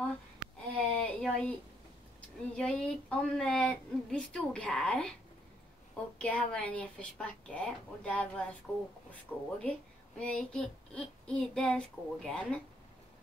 Ja, eh, jag, jag gick om... Eh, vi stod här och eh, här var en nedförsbacke och där var en skog och skog. Och jag gick in, i, i den skogen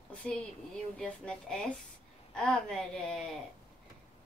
och så gjorde jag som ett S över eh,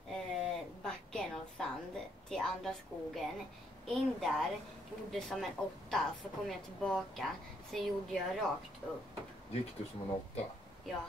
eh, backen av sand till andra skogen. In där, gjorde som en åtta, så kom jag tillbaka. Sen gjorde jag rakt upp. Gick du som en åtta? Ja.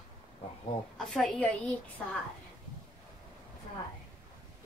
Jaha. Alltså jag gick så här. Så här.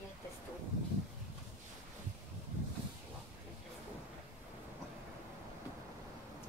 Jättestort.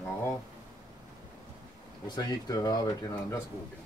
Jaha. Och sen gick du över till den andra skogen?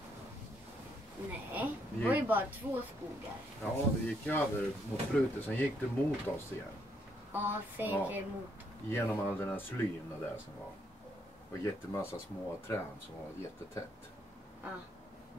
Nej, det var ju bara två skogar. Ja, du gick över mot slutet. Sen gick du mot oss igen. Ja, sen gick Ja. jag emot. Genom all den här slyn och där som var. Och jättemassa små träd som var jättetätt. Ja,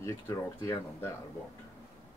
Gick du rakt igenom där bort?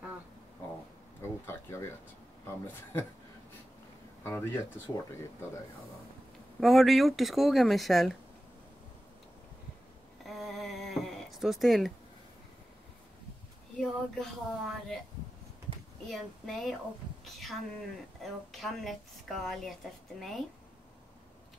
ja. Ja. Jo tack, jag vet. Hamlet. Han hade jättesvårt att hitta dig. hade han. Vad har du gjort i skogen Michelle? Eh, Stå still. jag har gömt mig och, han, och Hamlet ska leta efter mig.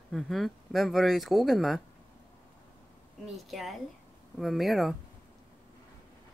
Mhm. Vem var du i skogen med? Mikael, Och vem mer då?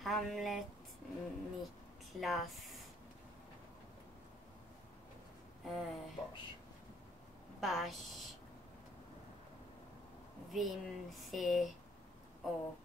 Hamlet, Niklas, eh, Bars. Bars, Vimsi och?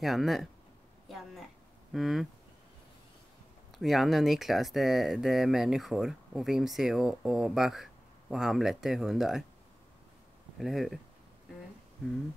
Janne. Janne. Mm. Och Janne och Niklas det, det är människor. Och Vimsi och, och Bach och Hamlet det är hundar. Eller hur? Mm. Mm.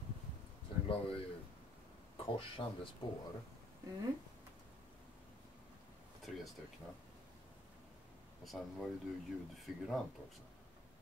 Sen la vi ju korsande spår. Mm. Tre stycken. Och sen var ju du ljudfigurant också.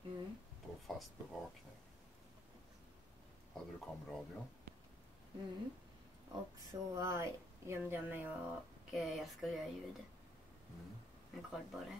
Mm. På fast bevakning. Hade du komradio? Mm. Och så eh, gömde jag mig och eh, jag skulle göra ljud Mm. med kardborre.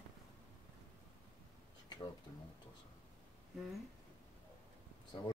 Så kröp du mot oss. Mm.